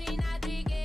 I dig it.